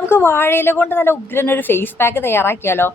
നമുക്ക് വാഴയില കൊണ്ട് നല്ല ഉഗ്രനൊരു ഫേസ് പാക്ക് തയ്യാറാക്കിയാലോ?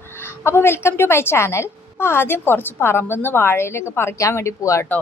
അപ്പോൾ വെൽക്കം ടു മൈ ചാനൽ അപ്പോൾ ആദ്യം കുറച്ച് പറമ്പെന്ന് വാഴയിലൊക്കെ പറിക്കാൻ വേണ്ടി പോവാം കേട്ടോ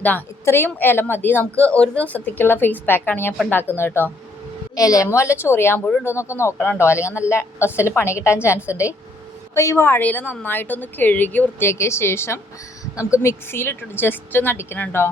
ഇതാ ഇത്രയും ഇല മതി. നമുക്ക് ഒരു ദിവസത്തേക്കുള്ള ഫേസ് പാക്കാണ് ഞാൻ ഇപ്പം ഉണ്ടാക്കുന്നത് കേട്ടോ ഇലയമോ അല്ല ചൊറിയാമ്പുഴും ഉണ്ടോ എന്നൊക്കെ നോക്കണുണ്ടോ? അല്ലെങ്കിൽ നല്ല ബസ്സിൽ പണി കിട്ടാൻ ചാൻസ് ഉണ്ട്. അപ്പോൾ ഈ വാഴയില നന്നായിട്ടൊന്ന് കഴുകി വൃത്തിയാക്കിയ ശേഷം നമുക്ക് മിക്സിയിലിട്ടിട്ട് ജസ്റ്റ് ഒന്ന് അടിക്കണുണ്ടോ?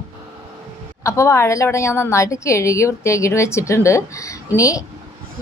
അപ്പോൾ വാഴയില ഞാൻ നന്നായിട്ട് കഴുകി വൃത്തിയാക്കിയിട്ട് വെച്ചിട്ടുണ്ട്. ഇനി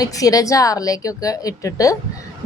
മിക്സിയുടെ ജാറിലേക്കൊക്കെ ഇട്ടിട്ട്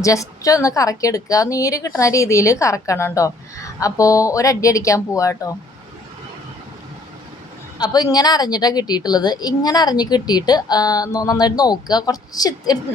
ജസ്റ്റ് ഒന്ന് കറക്കിയെടുക്കുക. നീര് കിട്ടുന്ന രീതിയിൽ കറക്കണം കേട്ടോ അപ്പോൾ ഒരടി അടിക്കാൻ പോവാ കേട്ടോ അപ്പോൾ ഇങ്ങനെ അരഞ്ഞിട്ടാണ് കിട്ടിയിട്ടുള്ളത്. ഇങ്ങനെ അരഞ്ഞ് കിട്ടിയിട്ട് നന്നായിട്ട് നോക്കുക. കുറച്ച്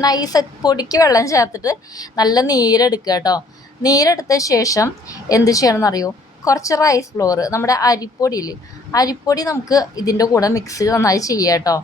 നൈസ് പൊടിക്ക് വെള്ളം ചേർത്തിട്ട് നല്ല നീരെടുക്കുക കേട്ടോ നീരെടുത്ത ശേഷം എന്ത് ചെയ്യണമെന്ന് അറിയോ കുറച്ച് റൈസ് ഫ്ലോർ നമ്മുടെ അരിപ്പൊടിയിൽ അരിപ്പൊടി നമുക്ക് ഇതിന്റെ കൂടെ മിക്സ് നന്നായി ചെയ്യാം കേട്ടോ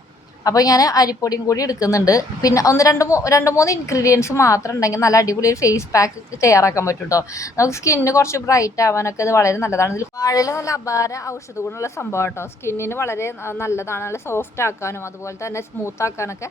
അപ്പോൾ ഞാൻ അരിപ്പൊടിയും കൂടി എടുക്കുന്നുണ്ട്. പിന്നെ ഒന്ന് രണ്ട് രണ്ട് മൂന്ന് ഇൻഗ്രീഡിയൻസ് മാത്രം ഉണ്ടെങ്കിൽ നല്ല അടിപൊളി ഒരു ഫേസ് പാക്ക് തയ്യാറാക്കാൻ പറ്റും കേട്ടോ നമുക്ക് സ്കിന്നിന് കുറച്ച് ബ്രൈറ്റ് ആവാനൊക്കെ ഇത് വളരെ നല്ലതാണ്. ഇതിൽ വാഴയിൽ നല്ല അപാര ഔഷധ ഗുണമുള്ള സംഭവം കേട്ടോ. സ്കിന്നിന് വളരെ നല്ലതാണ്. നല്ല സോഫ്റ്റ് ആക്കാനും അതുപോലെ തന്നെ സ്മൂത്ത് ആക്കാനൊക്കെ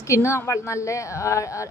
സ്കിന്ന് നല്ല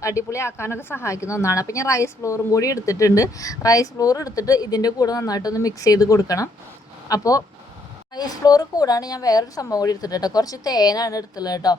അടിപൊളി ആക്കാനൊക്കെ സഹായിക്കുന്ന ഒന്നാണ്. അപ്പോൾ ഞാൻ റൈസ് ഫ്ലോറും കൂടി എടുത്തിട്ടുണ്ട്. റൈസ് ഫ്ലോർ എടുത്തിട്ട് ഇതിന്റെ കൂടെ നന്നായിട്ടൊന്ന് മിക്സ് ചെയ്ത് കൊടുക്കണം. അപ്പോൾ റൈസ് ഫ്ലോർ കൂടാണ് ഞാൻ വേറൊരു സംഭവം കൂടി എടുത്തിട്ട് കേട്ടോ. കുറച്ച് തേനാണ് എടുത്തുള്ളത് കേട്ടോ.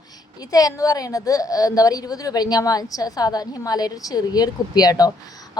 ഈ തേൻ എന്ന് പറയുന്നത് എന്താ പറയുക ഇരുപത് രൂപയിൽ ഞാൻ വാങ്ങിച്ച സാധാരണ ഹിമാലയുടെ ഒരു ചെറിയൊരു കുപ്പിയാണ് കേട്ടോ.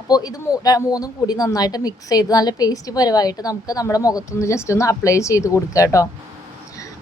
അപ്പോൾ ഇത് മൂന്നും കൂടി നന്നായിട്ട് മിക്സ് ചെയ്ത് നല്ല പേസ്റ്റ് പരമായിട്ട് നമുക്ക് നമ്മുടെ മുഖത്തൊന്ന് ജസ്റ്റ് ഒന്ന് അപ്ലൈ ചെയ്ത് കൊടുക്കുക കേട്ടോ.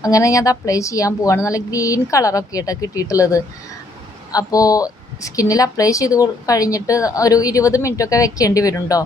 അങ്ങനെ ഞാൻ അത് അപ്ലൈ ചെയ്യാൻ പോവാണ്. നല്ല ഗ്രീൻ കളറൊക്കെ കേട്ടോ കിട്ടിയിട്ടുള്ളത്. അപ്പോൾ സ്കിന്നിൽ അപ്ലൈ ചെയ്ത് കഴിഞ്ഞിട്ട് ഒരു ഇരുപത് മിനിറ്റൊക്കെ വെക്കേണ്ടി വരും കേട്ടോ.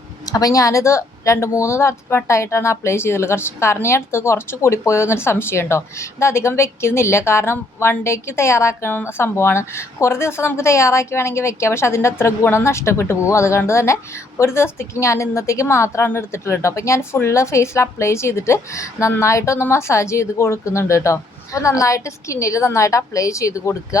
അപ്പം ഞാനിത് രണ്ട് മൂന്ന് വട്ടമായിട്ടാണ് അപ്ലൈ ചെയ്തത്. കുറച്ച് കാരണം ഞാൻ അടുത്ത് കുറച്ച് കൂടിപ്പോയോ സംശയം ഉണ്ടോ ഇത് അധികം വെക്കുന്നില്ല. കാരണം വൺ ഡേക്ക് തയ്യാറാക്കുന്ന സംഭവമാണ്. കുറേ ദിവസം നമുക്ക് തയ്യാറാക്കി വേണമെങ്കിൽ വെക്കാം. പക്ഷെ അതിന്റെ അത്ര ഗുണം നഷ്ടപ്പെട്ടു പോകും. അതുകൊണ്ട് തന്നെ ഒരു ദിവസത്തേക്ക് ഞാൻ ഇന്നത്തേക്ക് മാത്രമാണ് എടുത്തിട്ടുള്ളത് കേട്ടോ അപ്പം ഞാൻ ഫുള്ള് ഫേസിൽ അപ്ലൈ ചെയ്തിട്ട് നന്നായിട്ടൊന്ന് മസാജ് ചെയ്ത് കൊടുക്കുന്നുണ്ട് കേട്ടോ അപ്പോൾ നന്നായിട്ട് സ്കിന്നിൽ നന്നായിട്ട് അപ്ലൈ ചെയ്ത് കൊടുക്കുക.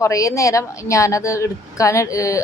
കുറേ നേരം ഞാനത് എടുക്കാൻ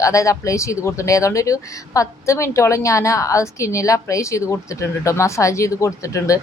അതായത് അപ്ലൈ ചെയ്ത് കൊടുത്തിട്ടുണ്ട്. ഏതാണ്ട് ഒരു പത്ത് മിനിറ്റോളം ഞാൻ ആ സ്കിന്നിൽ അപ്ലൈ ചെയ്ത് കൊടുത്തിട്ടുണ്ട് കേട്ടോ മസാജ് ചെയ്ത് കൊടുത്തിട്ടുണ്ട്.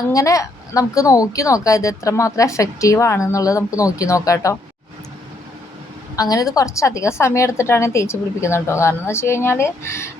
അങ്ങനെ നമുക്ക് നോക്കി നോക്കാം. ഇത് എത്രമാത്രം എഫക്റ്റീവ് ആണെന്നുള്ളത് നമുക്ക് നോക്കി നോക്കാം കേട്ടോ അങ്ങനെ ഇത് കുറച്ചധികം സമയം എടുത്തിട്ടാണ് തേച്ച് പിടിപ്പിക്കുന്നത് കേട്ടോ. കാരണം എന്ന് വെച്ച് കഴിഞ്ഞാൽ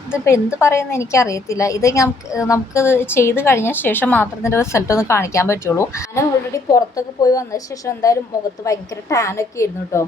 ഇതിപ്പോൾ എന്ത് പറയുന്നത് എനിക്കറിയത്തില്ല. ഇത് നമുക്ക് നമുക്ക് ചെയ്ത് കഴിഞ്ഞ ശേഷം മാത്രം ഇതിന്റെ റിസൾട്ട് ഒന്ന് കാണിക്കാൻ പറ്റുള്ളൂ. ഞാൻ ഓൾറെഡി പുറത്തൊക്കെ പോയി വന്ന ശേഷം എന്തായാലും മുഖത്ത് ഭയങ്കര ടാനൊക്കെ ആയിരുന്നു കേട്ടോ.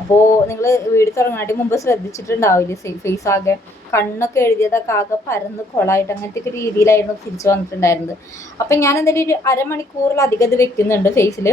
അപ്പോൾ നിങ്ങൾ വീട് തുടങ്ങാട്ടി മുമ്പ് ശ്രദ്ധിച്ചിട്ടുണ്ടാവില്ലേ? ഫേസ് ആകെ കണ്ണൊക്കെ എഴുതിയതൊക്കെ ആകെ പരന്ന് കൊളായിട്ട് അങ്ങനത്തെ ഒക്കെ രീതിയിലായിരുന്നു തിരിച്ചു വന്നിട്ടുണ്ടായിരുന്നത്. അപ്പം ഞാൻ എന്തായാലും ഒരു അരമണിക്കൂറിലധികം ഇത് വെക്കുന്നുണ്ട് ഫേസിൽ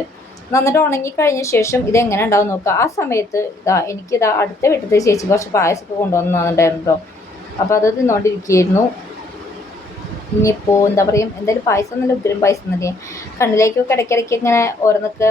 നന്നിട്ട് ഉണങ്ങി കഴിഞ്ഞ ശേഷം ഇത് എങ്ങനെ ഉണ്ടാവും നോക്കുക ആ സമയത്ത് ഇതാ എനിക്കിതാ അടുത്ത വീട്ടിലത്തെ ചേച്ചി കുറച്ച് പായസമൊക്കെ കൊണ്ടുവന്ന് തന്നിട്ടുണ്ടായിരുന്നു കേട്ടോ അപ്പോൾ അത് തിന്നുകൊണ്ടിരിക്കുകയായിരുന്നു ഇനിയിപ്പോൾ എന്താ പറയുക എന്തായാലും പായസം നല്ല ഉഗ്രം പായസം തന്നെ. കണ്ണിലേക്കൊക്കെ ഇടയ്ക്കിടയ്ക്ക് ഇങ്ങനെ ഓരോന്നൊക്കെ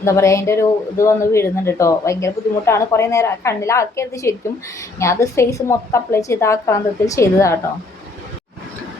എന്താ പറയുക അതിന്റെ ഒരു ഇത് വന്ന് വീഴുന്നുണ്ട് കേട്ടോ ഭയങ്കര ബുദ്ധിമുട്ടാണ്. കുറേ നേരം കണ്ണിലാക്കരുത് ശരിക്കും. ഞാൻ അത് ഫേസ് മൊത്തം അപ്ലൈ ചെയ്ത് ആ ക്രാന്തത്തിൽ ചെയ്തതാണ് കേട്ടോ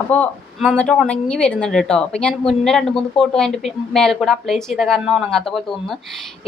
അപ്പോൾ നന്നിട്ട് ഉണങ്ങി വരുന്നുണ്ട് കേട്ടോ. അപ്പോൾ ഞാൻ മുന്നേ രണ്ട് മൂന്ന് ഫോട്ടോ അതിന്റെ മേലെ കൂടെ അപ്ലൈ ചെയ്ത കാരണം ഉണങ്ങാത്ത പോലെ തോന്നുന്നു.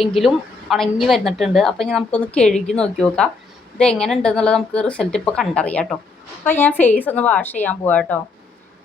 എങ്കിലും ഉണങ്ങി വരുന്നിട്ടുണ്ട്. അപ്പോൾ ഞാൻ നമുക്കൊന്ന് കഴുകി നോക്കി നോക്കാം. ഇത് എങ്ങനെ ഉണ്ടെന്നുള്ളത് നമുക്ക് റിസൾട്ട് ഇപ്പോൾ കണ്ടറിയാം കേട്ടോ. അപ്പോൾ ഞാൻ ഫേസ് ഒന്ന് വാഷ് ചെയ്യാൻ പോവാം കേട്ടോ.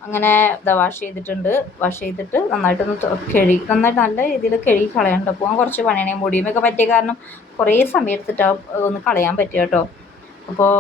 അങ്ങനെ ഇതാ വാഷ് ചെയ്തിട്ടുണ്ട്. വാഷ് ചെയ്തിട്ട് നന്നായിട്ടൊന്ന് കഴുകി നന്നായിട്ട് നല്ല രീതിയിൽ കഴുകി കളയണ്ട പോകാൻ കുറച്ച് പണിയാണ് മുടിയുമൊക്കെ പറ്റിയ കാരണം കുറേ സമയം ഒന്ന് കളയാൻ പറ്റുക കേട്ടോ. അപ്പോൾ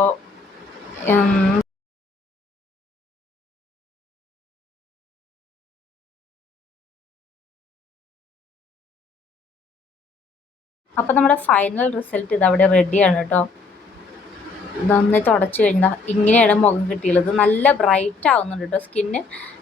അപ്പോൾ നമ്മുടെ ഫൈനൽ റിസൾട്ട് ഇത് അവിടെ റെഡിയാണ് കേട്ടോ നന്നായി തുടച്ചു കഴിഞ്ഞാൽ ഇങ്ങനെയാണ് മുഖം കിട്ടിയുള്ളത്. നല്ല ബ്രൈറ്റ് ആവുന്നുണ്ട് കേട്ടോ സ്കിന്ന്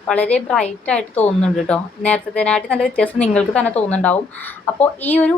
വളരെ ബ്രൈറ്റ് ആയിട്ട് തോന്നുന്നുണ്ട് കേട്ടോ നേരത്തേനായിട്ട് നല്ല വ്യത്യാസം നിങ്ങൾക്ക് തന്നെ തോന്നുന്നുണ്ടാവും. അപ്പോൾ ഈ ഒരു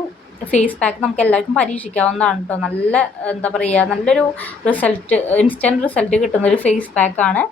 ഫേസ് പാക്ക് നമുക്ക് എല്ലാവർക്കും പരീക്ഷിക്കാവുന്നതാണ് കേട്ടോ നല്ല എന്താ പറയുക നല്ലൊരു റിസൾട്ട് ഇൻസ്റ്റന്റ് റിസൾട്ട് കിട്ടുന്ന ഒരു ഫേസ് പാക്കാണ്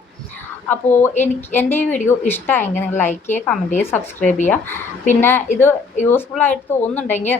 അപ്പോൾ എനിക്ക് എന്റെ ഈ വീഡിയോ ഇഷ്ടമായെങ്കിൽ നിങ്ങൾ ലൈക്ക് ചെയ്യുക കമന്റ് ചെയ്യുക സബ്സ്ക്രൈബ് ചെയ്യുക. പിന്നെ ഇത് യൂസ്ഫുൾ തോന്നുന്നുണ്ടെങ്കിൽ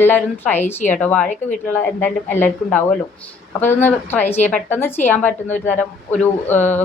എല്ലാവരും ട്രൈ ചെയ്യുക കേട്ടോ. വാഴയൊക്കെ വീട്ടിലുള്ള എന്തായാലും എല്ലാവർക്കും ഉണ്ടാവുമല്ലോ. അപ്പോൾ ഇതൊന്ന് ട്രൈ ചെയ്യുക. പെട്ടെന്ന് ചെയ്യാൻ പറ്റുന്ന ഒരു തരം ഒരു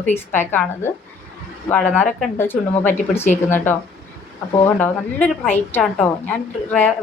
ഫേസ് പാക്കാണിത് വളനാരൊക്കെ ഉണ്ട് ചുണ്ടുമ്പോൾ പറ്റി പിടിച്ചേക്കുന്നത് കേട്ടോ. അപ്പോൾ ഉണ്ടാവും നല്ലൊരു ബ്രൈറ്റാണ് കേട്ടോ. ഞാൻ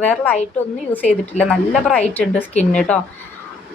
വേറെ ലൈറ്റ് ഒന്നും യൂസ് ചെയ്തിട്ടില്ല. നല്ല ബ്രൈറ്റ് ഉണ്ട് സ്കിന്ന് കേട്ടോ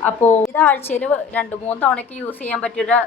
അപ്പോൾ ഇത് ആഴ്ചയിൽ രണ്ട് മൂന്ന് തവണയൊക്കെ യൂസ് ചെയ്യാൻ പറ്റിയൊരു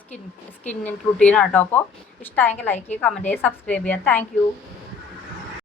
സ്കിൻ സ്കിൻ റുട്ടീനാണ് കേട്ടോ അപ്പോൾ ഇഷ്ടമായെങ്കിൽ ലൈക്ക് ചെയ്യുക കമന്റ് ചെയ്യുക സബ്സ്ക്രൈബ് ചെയ്യുക താങ്ക്